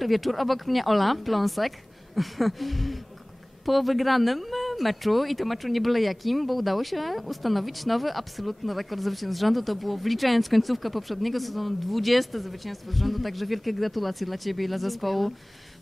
Dobry wieczór, obok mnie Ola Pląsek. Po wygranym meczu, i to meczu nie byle jakim, bo udało się ustanowić nowy, absolutny rekord zwycięstw z rzędu. To było, wliczając końcówkę poprzedniego sezonu, 20 zwycięstwo z rzędu, także wielkie gratulacje dla Ciebie i dla zespołu.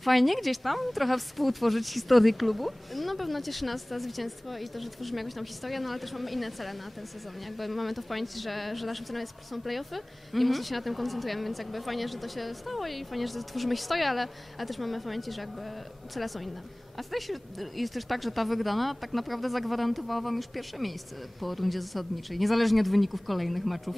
Fajnie gdzieś tam trochę współtworzyć historię klubu. No pewno cieszy nas to zwycięstwo i to, że tworzymy jakąś tam historię, no ale też mamy inne cele na ten sezon. Jakby mamy to w pamięci, że, że naszym celem jest, są playoffy i Mhm. mocno się na tym koncentrujemy, więc jakby fajnie, że to się stało i fajnie, że tworzymy historię, ale, ale też mamy w pamięci, że jakby cele są inne. A zdaje się, jest też tak, że ta wygrana tak naprawdę zagwarantowała Wam już pierwsze miejsce po rundzie zasadniczej, niezależnie od wyników kolejnych meczów.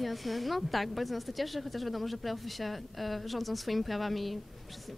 Jasne. No tak, bardzo nas to cieszy, chociaż wiadomo, że playoffy się e, rządzą swoimi prawami i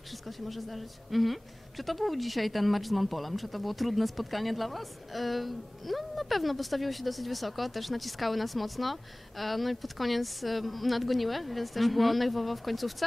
wszystko, się może zdarzyć. Mhm. Czy to był dzisiaj ten mecz z Monpolem? Czy to było trudne spotkanie dla Was? E, No na pewno postawiły się dosyć wysoko, też naciskały nas mocno. E, No i pod koniec nadgoniły, więc też Mhm. było nerwowo w końcówce.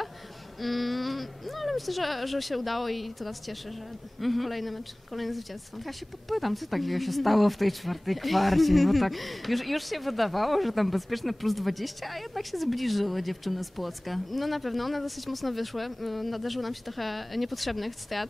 Mm, No ale myślę, że, że się udało i to nas cieszy, że Mhm. kolejny mecz, kolejne zwycięstwo. Ja się podpytam, co takiego się stało w tej czwartej kwarcie, bo tak już, już się wydawało, że tam bezpieczne plus 20, a jednak się zbliżyły dziewczyny z Płocka. No na pewno, one dosyć mocno wyszły. Y, Nadarzyło nam się trochę niepotrzebnych strat.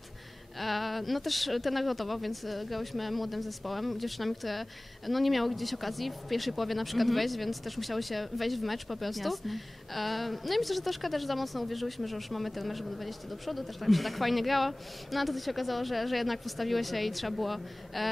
E, No też ten gotował, więc e, grałyśmy młodym zespołem, dziewczynami, które no, nie miały gdzieś okazji w pierwszej połowie na przykład Mhm. wejść, więc też musiały się wejść w mecz po prostu. Jasne. E, No i myślę, że troszkę też za mocno uwierzyłyśmy, że już mamy ten mecz, żeby 20 do przodu, też tak, że tak fajnie grała. No a to się okazało, że, że jednak postawiły się i trzeba było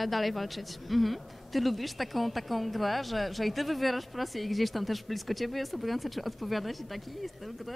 dalej walczyć. Mhm. Ty lubisz taką, taką grę, że, że i ty wywierasz presję i gdzieś tam też blisko ciebie jest obrońca, czy odpowiada ci taki styl gry?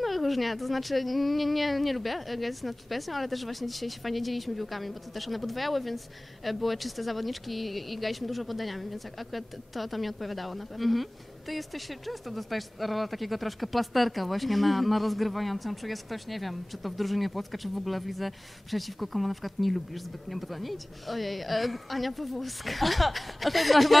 No różnie, to znaczy nie, nie, nie lubię grać nad presją, ale też właśnie dzisiaj się fajnie dzieliśmy piłkami, bo to też one podwajały, więc e, były czyste zawodniczki i, i graliśmy dużo podaniami, więc ak- akurat to, to mi odpowiadało na pewno. Mhm. Ty jesteś, często dostajesz rolę takiego troszkę plasterka właśnie na, na rozgrywającą. Czy jest ktoś, nie wiem, czy to w drużynie Płocka, czy w ogóle w lidze, przeciwko komu na przykład nie lubisz zbytnio bronić? Ojej, e, Ania Pawłowska. A to, chyba,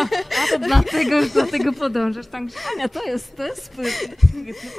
a to dlatego, dlatego podążasz tam, gdzie Ania, to jest, to jest sprytny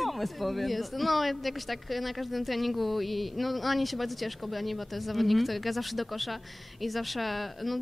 pomysł, powiem. Jest, no jakoś tak na każdym treningu i no Ani się bardzo ciężko broni, bo to jest zawodnik, Mhm. który gra zawsze do kosza i zawsze no,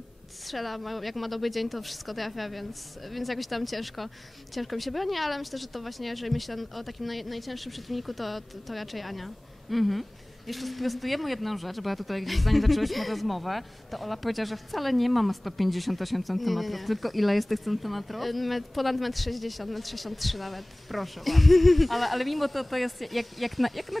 strzela, jak ma dobry dzień, to wszystko trafia, więc, więc jakoś tam ciężko, ciężko mi się broni, ale myślę, że to właśnie, jeżeli myślę o takim naj, najcięższym przeciwniku, to, to, to raczej Ania. Mhm. Jeszcze sprostujemy jedną rzecz, bo ja tutaj gdzieś zanim zaczęłyśmy rozmowę, to Ola powiedziała, że wcale nie mamy 158 centymetrów, Nie, nie, nie. tylko ile jest tych centymetrów? E, Met, ponad 1,60 m, 1,63 nawet. Proszę bardzo. Ale, ale mimo to to jest, jak, jak, na, jak na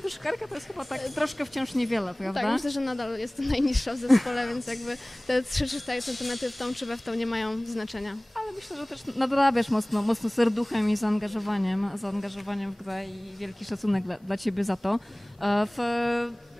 koszykarkę, to jest chyba tak troszkę wciąż niewiele, prawda? Tak, myślę, że nadal jest to najniższa w zespole, więc jakby te 3-4 cm w tą czy we w tą nie mają znaczenia. Myślę, że też nadrabiasz mocno, mocno serduchem i zaangażowaniem, zaangażowaniem w grę i wielki szacunek dla, dla Ciebie za to. E, W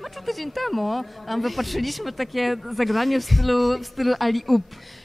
meczu tydzień temu tam wypatrzyliśmy takie zagranie w stylu, w stylu Ali Up,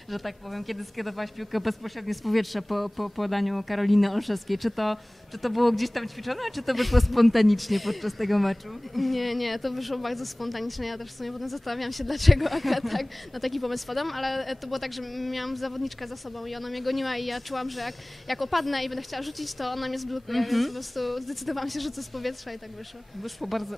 że tak powiem, kiedy skierowałaś piłkę bezpośrednio z powietrza po, po podaniu Karoliny Olszewskiej. Czy to, czy to było gdzieś tam ćwiczone, czy to wyszło spontanicznie podczas tego meczu? Nie, nie, to wyszło bardzo spontanicznie. Ja też w sumie potem zastanawiałam się, dlaczego akurat tak na taki pomysł wpadam, ale to było tak, że miałam zawodniczkę za sobą i ona mnie goniła i ja czułam, że jak, jak opadnę i będę chciała rzucić, to ona mnie zblokuje, Mhm. więc po prostu zdecydowałam się, że co z powietrza i tak wyszło. Wyszło bardzo,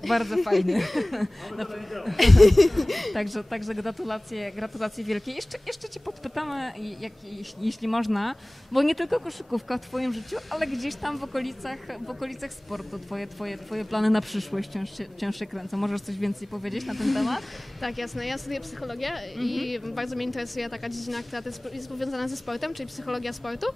bardzo fajnie. także, także gratulacje, gratulacje wielkie. Jeszcze, jeszcze Cię podpytamy, jak, jeśli, jeśli można, bo nie tylko koszykówka w Twoim życiu, ale gdzieś tam w okolicach, w okolicach sportu Twoje, twoje, twoje plany na przyszłość wciąż się, wciąż się kręcą. Możesz coś więcej powiedzieć na ten temat? Tak, jasne. Ja studiuję psychologię i bardzo mnie interesuje taka dziedzina, która jest powiązana ze sportem, czyli psychologia sportu.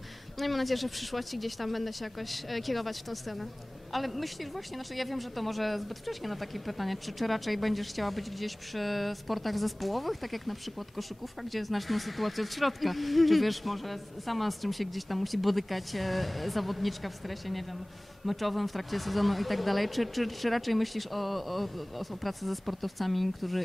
No i mam nadzieję, że w przyszłości gdzieś tam będę się jakoś e, kierować w tą stronę. Ale myślisz właśnie, znaczy ja wiem, że to może zbyt wcześnie na takie pytanie, czy, czy raczej będziesz chciała być gdzieś przy sportach zespołowych, tak jak na przykład koszykówka, gdzie znasz tę sytuację od środka? Czy wiesz, może sama z czym się gdzieś tam musi bodykać e, zawodniczka w stresie, nie wiem, meczowym w trakcie sezonu i tak dalej, czy, czy, czy raczej myślisz o, o, o, pracy ze sportowcami, którzy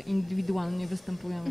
indywidualnie występują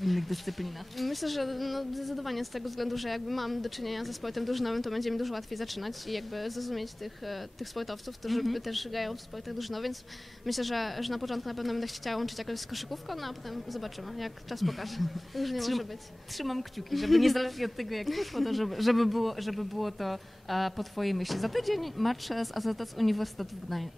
w innych dyscyplinach? Myślę, że no, zdecydowanie z tego względu, że jakby mam do czynienia ze sportem drużynowym, to będzie mi dużo łatwiej zaczynać i jakby zrozumieć tych, e, tych sportowców, którzy Mhm. też grają w sportach drużynowych, więc myślę, że, że na początku na pewno będę chciała łączyć jakoś z koszykówką, no a potem zobaczymy, jak czas pokaże. Różnie Trzym- może być. Trzymam kciuki, żeby niezależnie od tego, jak wyszło, to żeby, żeby, było, żeby było to e, po Twojej myśli. Za tydzień mecz z AZS Uniwersytet Gdań,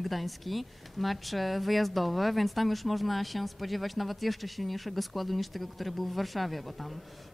Gdański, mecz e, wyjazdowy, więc tam już można się spodziewać nawet jeszcze silniejszego składu niż tego, który był w Warszawie, bo tam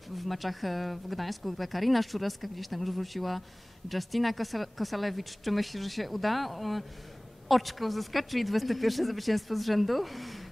w meczach e, w Gdańsku Karina Szczurewska, gdzieś tam już wróciła Justyna Kosa- Kosalewicz. Czy myślisz, że się uda oczko uzyskać, czyli 21 zwycięstwo z rzędu?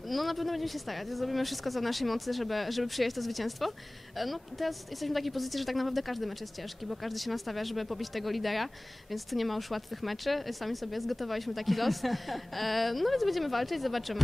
No na pewno będziemy się starać. Zrobimy wszystko, co w naszej mocy, żeby, żeby przyjąć to zwycięstwo. E, No teraz jesteśmy w takiej pozycji, że tak naprawdę każdy mecz jest ciężki, bo każdy się nastawia, żeby pobić tego lidera, więc tu nie ma już łatwych meczy. Sami sobie zgotowaliśmy taki los. E, No więc będziemy walczyć, zobaczymy.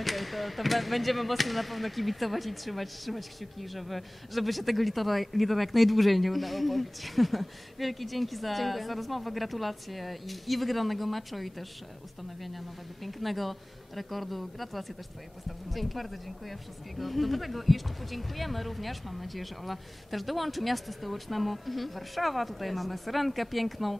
Okej, to, to be- będziemy mocno na pewno kibicować i trzymać, trzymać kciuki, żeby, żeby się tego lidera, lidera jak najdłużej nie udało pobić. Wielkie dzięki za, Dziękuję. za rozmowę, gratulacje i, i wygranego meczu i też e, ustanowienia nowego, pięknego rekordu. Gratulacje też Twojej postawy. Dzięki. Bardzo dziękuję, wszystkiego dobrego i jeszcze podziękujemy również, mam nadzieję, że Ola też dołączy miastu stołecznemu Warszawa. Tutaj mamy syrenkę piękną.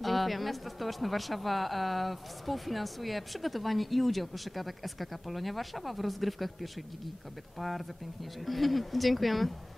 Dziękujemy. Miasto stołeczne Warszawa e, współfinansuje przygotowanie i udział koszykarek SKK Polonia Warszawa w rozgrywkach pierwszej ligi kobiet. Bardzo pięknie dziękuję. Dziękujemy.